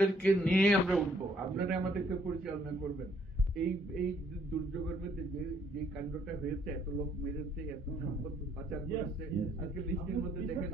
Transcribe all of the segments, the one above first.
আপনাদেরকে নিয়ে আমরা উঠবো। আপনারা আমাদেরকে পরিচালনা করবেন। এই এই দুর্যোগের মধ্যে যে যে কাণ্ডটা হয়েছে এত লোক মেরেছে এত সম্পদ পাচার করেছে আজকে লিস্টের মধ্যে দেখেন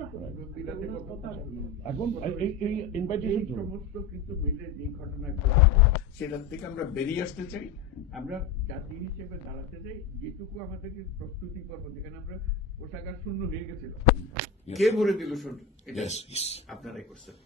বিলাতে কত এখন এই এই ইনভাইটেশন সমস্ত কিছু মিলে যে ঘটনা সেটার থেকে আমরা বেরিয়ে আসতে চাই। আমরা জাতি হিসেবে দাঁড়াতে চাই যেটুকু আমাদেরকে প্রস্তুতি করব যেখানে আমরা পোশাকার শূন্য হয়ে গেছিল কে ভরে দিল শূন্য? এটা. আপনারাই করছেন।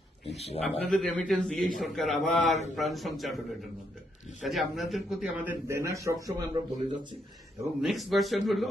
আপনাদের রেমিটেন্স দিয়েই সরকার আবার প্রাণ সঞ্চার হলো এটার মধ্যে। কাজে আপনাদের প্রতি আমাদের দেনা সবসময় আমরা বলে যাচ্ছি। এবং নেক্সট ভার্সন হলো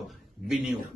বিনিয়োগ।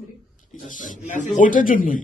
ওইটার জন্যই।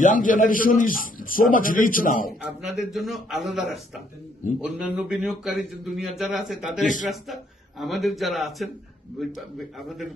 Young generation is so much rich now আপনাদের জন্য আলাদা রাস্তা। অন্যান্য বিনিয়োগকারী যে দুনিয়ার যারা আছে তাদের এক রাস্তা। আমাদের যারা আছেন আমাদের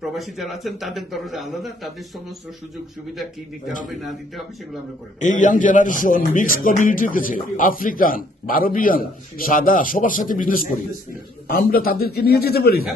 প্রবাসী যারা আছেন তাদের দরজা আলাদা তাদের সমস্ত সুযোগ সুবিধা কি দিতে হবে না দিতে হবে সেগুলো আমরা করে এই ইয়াং জেনারেশন মিক্সড কমিউনিটির কাছে আফ্রিকান আরবিয়ান সাদা সবার সাথে বিজনেস করি। আমরা তাদেরকে নিয়ে যেতে পারি না।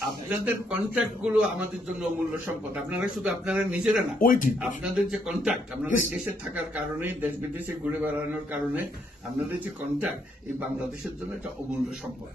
আপনাদের কন্ট্রাক্টগুলো আমাদের জন্য অমূল্য সম্পদ। আপনারা শুধু আপনারা নিজেরা না ওই ঠিক। আপনাদের যে কন্ট্রাক্ট আপনাদের দেশে থাকার কারণে দেশ বিদেশে ঘুরে বেড়ানোর কারণে আপনাদের যে কন্ট্রাক্ট এই বাংলাদেশের জন্য একটা অমূল্য সম্পদ।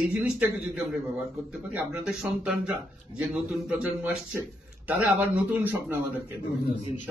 এই জিনিসটাকে যদি আমরা ব্যবহার করতে পারি আপনাদের সন্তানরা যে নতুন প্রজন্ম আসছে তারা আবার নতুন স্বপ্ন আমাদেরকে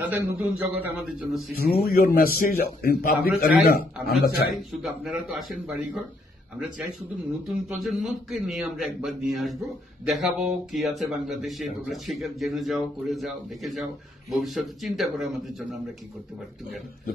তাদের নতুন জগৎ আমাদের জন্য through your message in public আমরা আমরা চাই শুধু আপনারা তো আসেন বাড়িঘর আমরা চাই শুধু নতুন প্রজন্মকে নিয়ে আমরা একবার নিয়ে আসব দেখাবো কি আছে বাংলাদেশে তোমরা শিখে জেনে যাও করে যাও দেখে যাও ভবিষ্যতে চিন্তা করে আমাদের জন্য আমরা কি করতে পারি।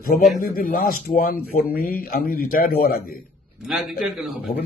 Probably the last one for me আমি রিটায়ার্ড হওয়ার আগে। না রিটায়ার কেন না। হবে।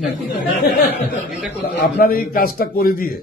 আপনার এই কাজটা করে দিয়ে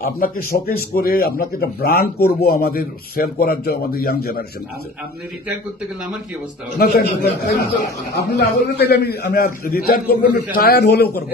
আপনাকে শোকেস করে আপনাকে একটা ব্রান্ড করব আমাদের সেল করার জন্য আমাদের ইয়াং জেনারেশন আছে আপনি রিটায়ার করতে গেলে আমার কি অবস্থা হবে না না। আপনি না বলবেন তাহলে আমি আমি আর রিটায়ার করব না টায়ার হলেও করব।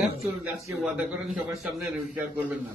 আজকে ওয়াদা করেন সবার সামনে রিটায়ার করবেন না